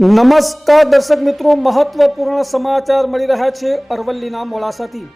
નમસ્કાર દર્શક મિત્રો, મહત્વપૂર્ણ સમાચાર મળી રહ્યા છે અરવલ્લીના મોડાસાથી.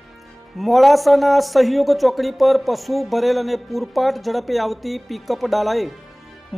મોડાસાના સહયોગ ચોકડી પર પશુ ભરેલ અને પૂરપાટ ઝડપે આવતી પિકઅપ ડાલાએ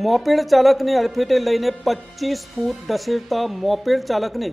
મોપેડ ચાલકને અડફેટે લઈને પચીસ ફૂટ ઢસેડતા મોપેડ ચાલકને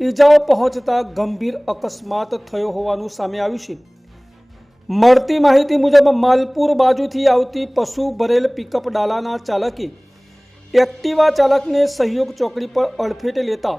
ઈજાઓ પહોંચતા ગંભીર અકસ્માત થયો હોવાનું સામે આવ્યું છે. મળતી માહિતી મુજબ, માલપુર બાજુથી આવતી પશુ ભરેલ પિકઅપ ડાલાના ચાલકે એક્ટિવા ચાલકને સહયોગ ચોકડી પર અડફેટે લેતા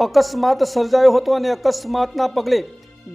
અકસ્માત સર્જાયો હતો અને અકસ્માતના પગલે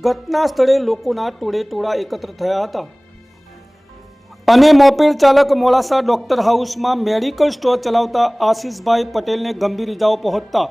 ઘટના સ્થળે લોકોના ટોળે ટોળા એકત્ર થયા હતા. અને મોપેડ ચાલક મોડાસા ડોક્ટર હાઉસમાં મેડિકલ સ્ટોર ચલાવતા આશીષભાઈ પટેલને ગંભીર ઇજાઓ પહોંચતા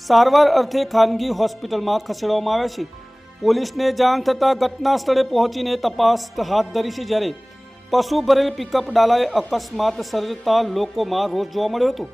સારવાર અર્થે ખાનગી હોસ્પિટલમાં ખસેડવામાં આવ્યા છે. પોલીસને જાણ થતાં ઘટના સ્થળે પહોંચીને તપાસ હાથ ધરી છે જ્યારે પશુ ભરેલ પિકઅપ ડાલાએ અકસ્માત સર્જતા લોકોમાં રોષ જોવા મળ્યો હતો.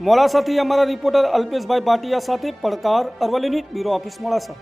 મોડાસાથી અમારા રિપોર્ટર અલ્પેશભાઈ ભાટિયા સાથે પડકાર Aravalli news bureau office Modasa.